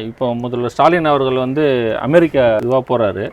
இப்போ முதல்வர் ஸ்டாலின் அவர்கள் வந்து அமெரிக்கா இதுவாக போகிறாரு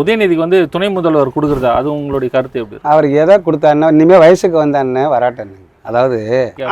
உதயநிதிக்கு வந்து துணை முதல்வர் கொடுக்குறதா? அது உங்களுடைய கருத்து எப்படி அவருக்கு எதை கொடுத்தாருன்னா இனிமேல் வயசுக்கு வந்தான்னு வராட்டன்னு. அதாவது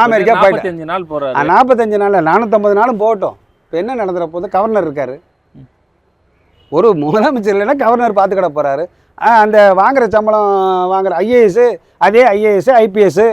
அமெரிக்கா நாற்பத்தஞ்சு நாள் போகிறாரு நாற்பத்தஞ்சு நாள் நானூற்றம்பது நாளும் போகட்டும். இப்போ என்ன நடந்துற போது கவர்னர் இருக்காரு. ஒரு முதலமைச்சர் இல்லைன்னா கவர்னர் பார்த்துக்கிட போகிறாரு அந்த வாங்குற சம்பளம் வாங்குற ஐஏஎஸ் அதே ஐஏஎஸ் ஐபிஎஸ்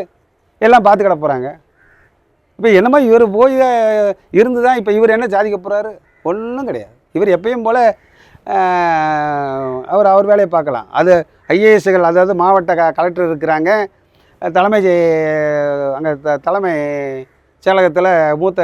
எல்லாம் பார்த்துக்கிட போகிறாங்க இப்போ என்னமோ இவர் போய் இருந்து தான் இப்போ இவர் என்ன சாதிக்க போகிறாரு ஒன்றும் கிடையாது. இவர் எப்பயும் போல் அவர் அவர் வேலையை பார்க்கலாம். அது ஐஏஎஸ்கள் அதாவது மாவட்ட க கலெக்டர் இருக்கிறாங்க. தலைமை அங்கே த தலைமை செயலகத்தில் மூத்த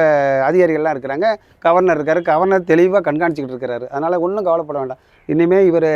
அதிகாரிகள்லாம் இருக்கிறாங்க. கவர்னர் இருக்கார். கவர்னர் தெளிவாக கண்காணிச்சிக்கிட்டு இருக்கிறாரு. அதனால் ஒன்றும் கவலைப்பட வேண்டாம். இனிமேல் இவர்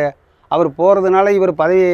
அவர் போகிறதுனால இவர் பதவி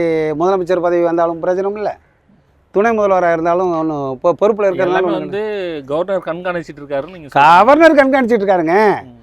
முதலமைச்சர் பதவி வந்தாலும் பிரச்சனை இல்லை. துணை முதல்வராக இருந்தாலும் ஒன்றும் இப்போ பொறுப்பில் இருக்கிறதுனால வந்து கவர்னர் கண்காணிச்சிட்டு இருக்காருன்னு நீங்கள் கவர்னர் கண்காணிச்சிட்டு இருக்காருங்க.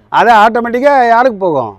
அது ஆட்டோமேட்டிக்காக யாருக்கு போகும்?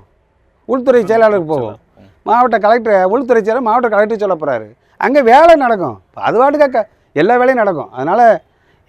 உள்துறை செயலாளருக்கு போகும். மாவட்ட கலெக்டர் உள்துறை செயலர் மாவட்ட கலெக்டர் சொல்ல போகிறாரு அங்கே வேலை நடக்கும். அது பாட்டுக்க க- எல்லா வேலையும் நடக்கும். அதனால்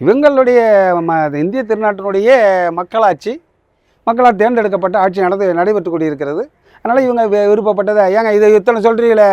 இவங்களுடைய ம இந்திய திருநாட்டினுடைய மக்களாட்சி மக்களால் தேர்ந்தெடுக்கப்பட்ட ஆட்சி நடந்து நடைபெற்று கொண்டிருக்கிறது. அதனால் இவங்க விருப்பப்பட்டதை ஏங்க இது இத்தனை சொல்கிறீங்களே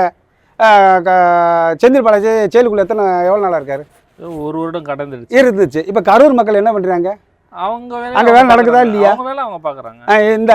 செந்தில் பாலாஜி ஜெயிலுக்குள்ளே எத்தனை எவ்வளோ நாளாக இருக்காரு? ஒரு வருடம் கடந்துடுச்சு இருந்துச்சு. இப்போ கரூர் மக்கள் என்ன பண்ணுறாங்க அவங்க அங்க வேலை நடக்குதா இல்லையா? வேலை அவங்க பார்க்குறாங்க. இந்த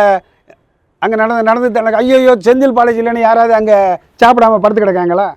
அங்கே நடந்து நடந்து எனக்கு ஐயோ செந்தில் பாலாஜி இல்லைன்னு யாராவது அங்கே சாப்பிடாம படுத்து கிடக்காங்களா?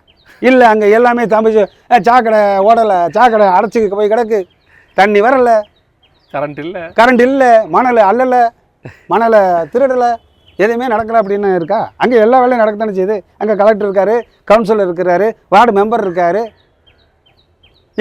இல்லை அங்கே எல்லாமே தமிழ் சாக்கடை ஓடலை சாக்கடை அடைச்சி போய் கிடக்கு. தண்ணி வரல. கரண்ட் இல்லை. கரண்ட் இல்லை. மணல் அல்லலை. மணலை திருடலை. எதுவுமே நடக்கல அப்படின்னு இருக்கா? அங்கே எல்லா வேலையும் நடக்கத்தானே செய்யுது? அங்கே கலெக்டர் இருக்காரு கவுன்சிலர் இருக்கிறாரு வார்டு மெம்பர் இருக்காரு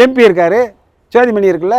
எம்பி இருக்காரு சேதிமணி இருக்குல்ல?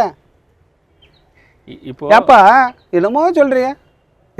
இப்போ ஏப்பா என்னமோ சொல்றீங்க.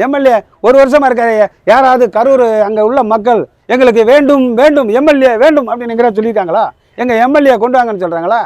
எம்எல்ஏ ஒரு வருஷமா இருக்காரு. யாராவது கரூர் அங்கே உள்ள மக்கள் எங்களுக்கு வேண்டும் வேண்டும் எம்எல்ஏ வேண்டும் அப்படின்னு எங்கேயா சொல்லியிருக்காங்களா? எங்கள் எம்எல்ஏ கொண்டு வாங்கன்னு சொல்கிறாங்களா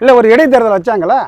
இல்லை ஒரு இடைத்தேர்தல் வச்சாங்களா?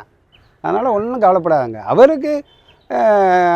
அதனால் ஒன்றும் கவலைப்படாதாங்க. அவருக்கு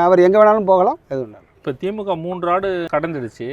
அவர் எங்கே வேணாலும் போகலாம் எதுவும் இல்லை. இப்போ திமுக மூன்று ஆடு கடந்துடுச்சு.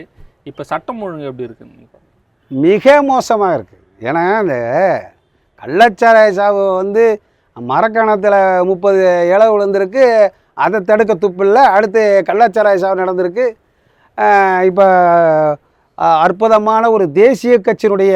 இப்போ சட்டம் ஒழுங்கு எப்படி இருக்குன்னு மிக மோசமாக இருக்குது ஏன்னா இந்த கள்ளச்சாராய சாவு வந்து மரக்கணத்தில் முப்பது இலை விழுந்திருக்கு. அதை தடுக்க துப்பில்ல அடுத்து கள்ளச்சாராய சாவு நடந்திருக்கு. இப்போ அற்புதமான ஒரு தேசிய கட்சியினுடைய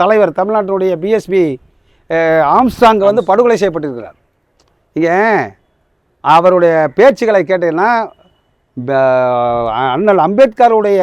தலைவர் தமிழ்நாட்டினுடைய பிஎஸ்பி ஆம்ஸ்டாங் வந்து படுகொலை செய்யப்பட்டிருக்கிறார். இங்கே அவருடைய பேச்சுக்களை கேட்டீங்கன்னா அண்ணல் அம்பேத்கருடைய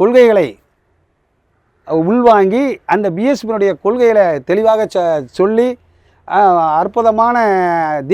கொள்கைகளை உள்வாங்கி அந்த பிஎஸ்பியினுடைய கொள்கைகளை தெளிவாக ச சொல்லி அற்புதமான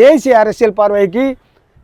தேசிய அரசியல் பார்வைக்கு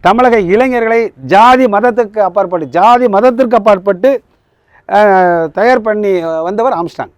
தமிழக இளைஞர்களை ஜாதி மதத்துக்கு அப்பாற்பட்டு ஜாதி மதத்திற்கு அப்பாற்பட்டு தயார் பண்ணி வந்தவர் ஆம்ஸ்டாங்.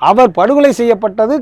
அவர் படுகொலை செய்யப்பட்டது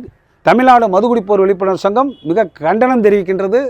தமிழ்நாடு மதுகுடிப்போர் விழிப்புணர்வு சங்கம் மிக கண்டனம் தெரிவிக்கின்றது.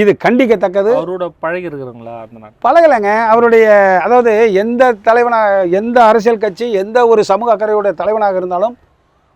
இது கண்டிக்கத்தக்கது. அவரோட பழகி நாள் பழகலைங்க. அவருடைய அதாவது எந்த தலைவனாக எந்த அரசியல் கட்சி எந்த ஒரு சமூக அக்கறையுடைய தலைவனாக இருந்தாலும்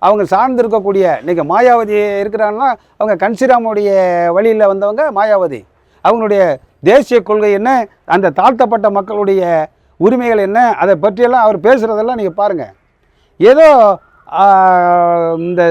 அவங்க சார்ந்து இருக்கக்கூடிய இன்னைக்கு மாயாவதி இருக்கிறாங்கன்னா அவங்க கன்சிராமுடைய வழியில் வந்தவங்க மாயாவதி. அவங்களுடைய தேசிய கொள்கை என்ன அந்த தாழ்த்தப்பட்ட மக்களுடைய உரிமைகள் என்ன அதை பற்றியெல்லாம் அவர் பேசுகிறதெல்லாம் நீங்கள் பாருங்கள் ஏதோ இந்த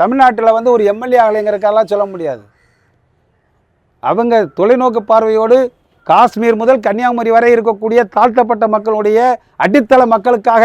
தமிழ்நாட்டில் வந்து ஒரு எம்எல்ஏ ஆகலைங்கிறக்கெல்லாம் சொல்ல முடியாது. அவங்க தொலைநோக்கு பார்வையோடு காஷ்மீர் முதல் கன்னியாகுமரி வரை இருக்கக்கூடிய தாழ்த்தப்பட்ட மக்களுடைய அடித்தள மக்களுக்காக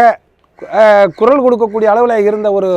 குரல் கொடுக்கக்கூடிய அளவில் இருந்த ஒரு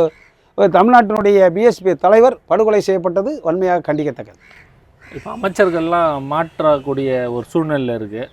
தமிழ்நாட்டினுடைய பிஎஸ்பி தலைவர் படுகொலை செய்யப்பட்டது வன்மையாக கண்டிக்கத்தக்கது. இப்போ அமைச்சர்கள்லாம் மாற்றக்கூடிய ஒரு சூழ்நிலை இருக்குது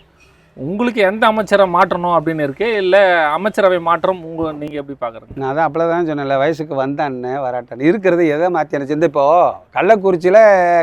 உங்களுக்கு எந்த அமைச்சரை மாற்றணும் அப்படின்னு இருக்கு? இல்லை அமைச்சரவை மாற்றம் உங்கள் நீங்கள் எப்படி பார்க்குறீங்க நான் அதான் அப்படி தான் சொன்னேன்ல வயசுக்கு வந்தான்னு வராட்டான்னு. இருக்கிறது எதை மாற்றி அனுப்பிச்சு இப்போது கள்ளக்குறிச்சியில்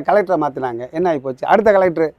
கலெக்டரை மாற்றினாங்க என்ன ஆகி போச்சு? அடுத்த கலெக்டர்.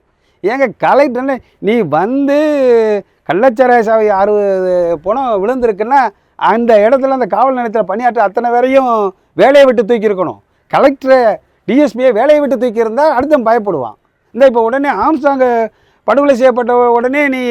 ஏங்க கலெக்டர்னு நீ வந்து கள்ளச்சராசாவை அறுபது பணம் விழுந்திருக்குன்னா அந்த இடத்துல அந்த காவல் நிலையத்தில் பணியாற்ற அத்தனை பேரையும் வேலையை விட்டு தூக்கியிருக்கணும். கலெக்டரை டிஎஸ்பியை வேலையை விட்டு தூக்கி இருந்தால் அடுத்தவன் பயப்படுவான். இந்த இப்போ உடனே ஆம்ஸ்டாங் படுகொலை செய்யப்பட்ட உடனே நீ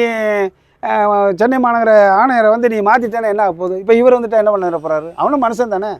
சென்னை மாநகர ஆணையரை வந்து நீ மாற்றிட்டேன்னா என்ன ஆக போகுது? இப்போ இவர் வந்துட்டு என்ன பண்ண போகிறாரு அவனும் மனுஷன் தானே?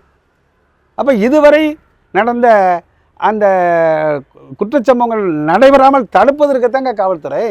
அப்போ இதுவரை நடந்த அந்த குற்றச்சம்பவங்கள் நடைபெறாமல் தடுப்பதற்குத்தாங்க காவல்துறை.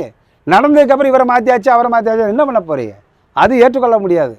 நடந்ததுக்கப்புறம் இவரை மாற்றியாச்சு அவரை மாற்றியாச்சு என்ன பண்ண போறீங்க? அது ஏற்றுக்கொள்ள முடியாது.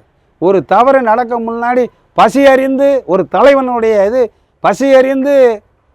ஒரு தவறு நடக்க முன்னாடி பசி அறிந்து ஒரு தலைவனுடைய இது பசி அறிந்து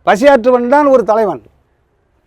பசியாற்றுவன் தான் ஒரு தலைவன்.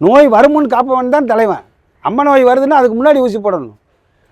நோய் வருமுன் காப்பவன் தான் தலைவன். அம்ம நோய் வருதுன்னா அதுக்கு முன்னாடி ஊசி போடணும்.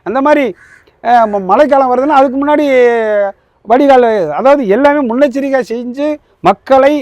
அந்த மாதிரி மழைக்காலம் வருதுன்னா அதுக்கு முன்னாடி வடிகால் அதாவது எல்லாமே முன்னெச்சரிக்கை செஞ்சு மக்களை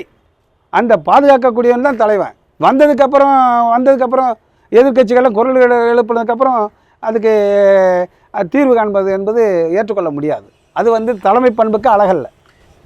அந்த பாதுகாக்கக்கூடியவன் தான் தலைவன். வந்ததுக்கப்புறம் வந்ததுக்கப்புறம் எதிர்க்கட்சிகளும் குரல் எழுப்பினதுக்கப்புறம் அதுக்கு தீர்வு காண்பது என்பது ஏற்றுக்கொள்ள முடியாது. அது வந்து தலைமை பண்புக்கு அழகல்ல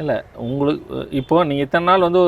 இல்லை உங்களுக்கு இப்போது நீங்கள் இத்தனை நாள் வந்து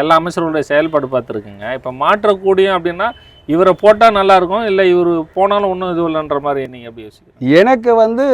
எல்லா அமைச்சர்களுடைய செயல்பாடு பார்த்துருக்குங்க. இப்போ மாற்றக்கூடிய அப்படின்னா இவரை போட்டால் நல்லா இருக்கும் இல்லை இவர் போனாலும் ஒன்றும் இது இல்லைன்ற மாதிரி நீங்கள் எப்படி யோசிக்கிறீங்க? எனக்கு வந்து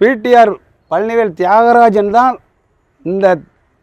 பிடிஆர் பழனிவேல் தியாகராஜன் தான் இந்த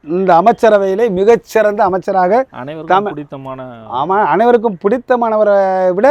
இந்த அமைச்சரவையிலே மிகச்சிறந்த அமைச்சராக அனைவருக்கும் தாம- பிடித்தமான ஆமாம் அனைவருக்கும் பிடித்தமானவரை விட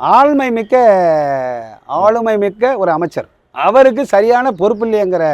ஆளுமை மிக்க ஆளுமை மிக்க ஒரு அமைச்சர். அவருக்கு சரியான பொறுப்பில்லைங்கிற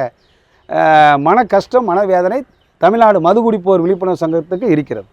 அஹ், மன கஷ்டம் மனவேதனை தமிழ்நாடு மதுகுடிப்போர் விழிப்புணர்வு சங்கத்துக்கு இருக்கிறது.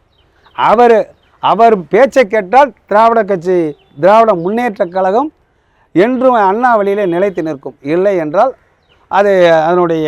அவர் அவர் பேச்சை கேட்டால் திராவிட கட்சி திராவிட முன்னேற்றக் கழகம் என்றும் அண்ணா வழியிலே நிலைத்து நிற்கும். இல்லை என்றால் அது அதனுடைய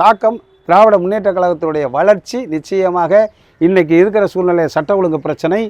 தாக்கம் திராவிட முன்னேற்றக் கழகத்தினுடைய வளர்ச்சி நிச்சயமாக இன்றைக்கி இருக்கிற சூழ்நிலை சட்ட ஒழுங்கு பிரச்சனை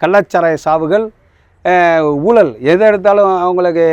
கள்ளச்சாராய சாவுகள் ஊழல் எதை எடுத்தாலும் அவங்களுக்கு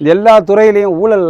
எல்லா துறையிலையும் ஊழல்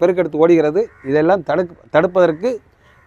பெருக்கெடுத்து ஓடுகிறது. இதெல்லாம் தடுக் தடுப்பதற்கு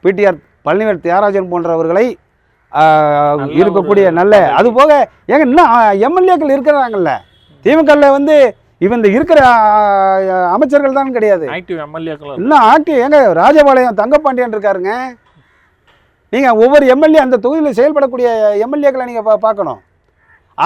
பிடிஆர் பழனிவேல் தியாகராஜன் போன்றவர்களை இருக்கக்கூடிய நல்ல. அது போக ஏங்க இன்னும் எம்எல்ஏக்கள் இருக்கிறாங்கல்ல? திமுகவில் வந்து இவன் இந்த இருக்கிற அமைச்சர்கள் தான் கிடையாது. இன்னும் ஆக்டிவ் ஏங்க ராஜபாளையம் தங்கப்பாண்டியன் இருக்காருங்க. நீங்கள் ஒவ்வொரு எம்எல்ஏ அந்த தொகுதியில் செயல்படக்கூடிய எம்எல்ஏக்களை நீங்கள் பா பார்க்கணும்.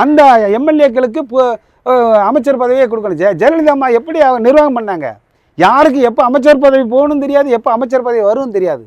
அந்த எம்எல்ஏக்களுக்கு அமைச்சர் பதவியே கொடுக்கணும். ஜெ ஜெயலலிதா அம்மா எப்படி நிர்வாகம் பண்ணாங்க? யாருக்கு எப்போ அமைச்சர் பதவி போகணும் தெரியாது எப்போ அமைச்சர் பதவி வரும் தெரியாது.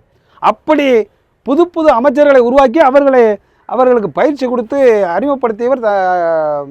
அப்படி புது புது அமைச்சர்களை உருவாக்கி அவர்களை அவர்களுக்கு பயிற்சி கொடுத்து அறிமுகப்படுத்தியவர் த-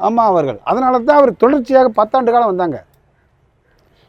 அம்மா அவர்கள். அதனால தான் அவர் தொடர்ச்சியாக பத்தாண்டு காலம் வந்தாங்க.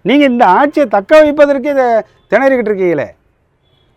நீங்கள் இந்த ஆட்சியை தக்க வைப்பதற்கு இதை திணறிக்கிட்டு இருக்கீங்களே.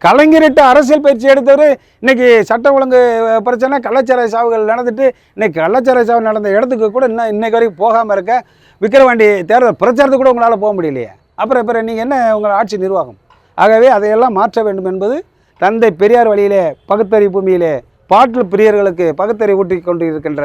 கலைஞர்கிட்ட அரசியல் பயிற்சி எடுத்தவர் இன்றைக்கி சட்ட ஒழுங்கு பிரச்சனை கள்ளச்சாரை சாவுகள் நடந்துட்டு இன்றைக்கி கள்ளச்சாரை சாவு நடந்த இடத்துக்கு கூட இன்னும் இன்றைக்கு வரைக்கும் போகாமல் இருக்க விக்கிரவாண்டி தேர்தல் பிரச்சாரத்துக்கு கூட உங்களால் போக முடியலையே. அப்புறம் அப்புறம் நீங்கள் என்ன உங்கள் ஆட்சி நிர்வாகம்? ஆகவே அதையெல்லாம் மாற்ற வேண்டும் என்பது தந்தை பெரியார் வழியிலே பகுத்தறிவு பூமியிலே பாட்டு பிரியர்களுக்கு பகுத்தறிவு ஊட்டி கொண்டு இருக்கின்ற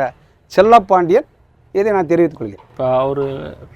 செல்லப்பாண்டியன் இதை நான் தெரிவித்துக் கொள்கிறேன். இப்போ அவர்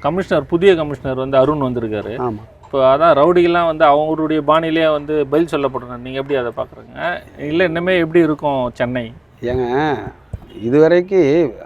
கமிஷனர் புதிய கமிஷனர் வந்து அருண் வந்திருக்காரு. ஆமாம் இப்போ அதான் ரவுடிகள்லாம் வந்து அவங்களுடைய பாணியிலே வந்து பதில் சொல்லப்படுறாங்க. நீங்கள் எப்படி அதை பார்க்குறீங்க? இல்லை இன்னுமே எப்படி இருக்கும் சென்னை? ஏங்க இதுவரைக்கு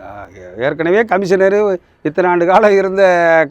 அஹ், ஏற்கனவே கமிஷனரு இத்தனை ஆண்டு காலம் இருந்த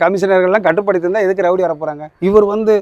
கமிஷனர்கள்லாம் கட்டுப்படுத்தியிருந்தா எதுக்கு ரவுடி வர போகிறாங்க இவர் வந்து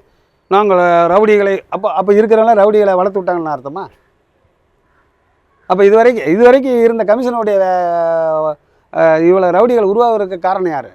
நாங்கள் ரவுடிகளை அப்போ அப்போ இருக்கிறவங்களாம் ரவுடிகளை வளர்த்து விட்டாங்கன்னு அர்த்தமா? அப்போ இதுவரைக்கும் இதுவரைக்கும் இருந்த கமிஷனுடைய இவ்வளோ ரவுடிகள் உருவாகிறதுக்கு காரணம் யார்?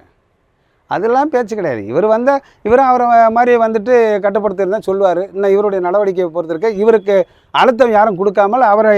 அதெல்லாம் பேச்சு கிடையாது. இவர் வந்த இவரும் அவரை மாதிரி வந்துட்டு கட்டுப்படுத்திருந்தா சொல்லுவார். இன்னும் இவருடைய நடவடிக்கையை பொறுத்திருக்கு இவருக்கு அழுத்தம் யாரும் கொடுக்காமல் அவரை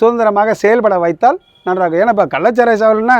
சுதந்திரமாக செயல்பட வைத்தால் நன்றாக ஏன்னா இப்போ கள்ளச்சாரை சாவல்னா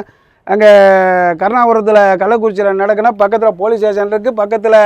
அங்கே கருணாபுரத்தில் கள்ளக்குறிச்சியில் நடக்குன்னா பக்கத்தில் போலீஸ் ஸ்டேஷன் இருக்குது பக்கத்தில்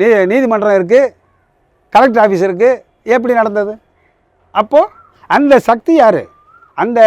நீ நீதிமன்றம் இருக்குது கலெக்டர் ஆஃபீஸ் இருக்குது எப்படி நடந்தது? அப்போது அந்த சக்தி யார்? அந்த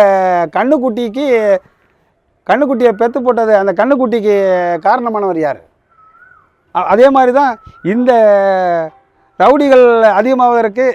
கண்ணுக்குட்டிக்கு கண்ணுக்குட்டியை பெத்து போட்டது அந்த கண்ணுக்குட்டிக்கு காரணமானவர் யார்? அதே மாதிரி தான் இந்த ரவுடிகள் அதிகமாவதற்கு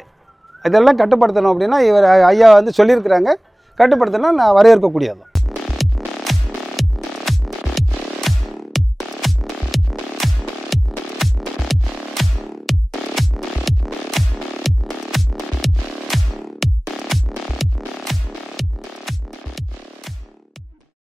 இதெல்லாம் கட்டுப்படுத்தணும் அப்படின்னா இவர் ஐயா வந்து சொல்லியிருக்கிறாங்க. கட்டுப்படுத்தினா நான் வரவேற்கக்கூடியது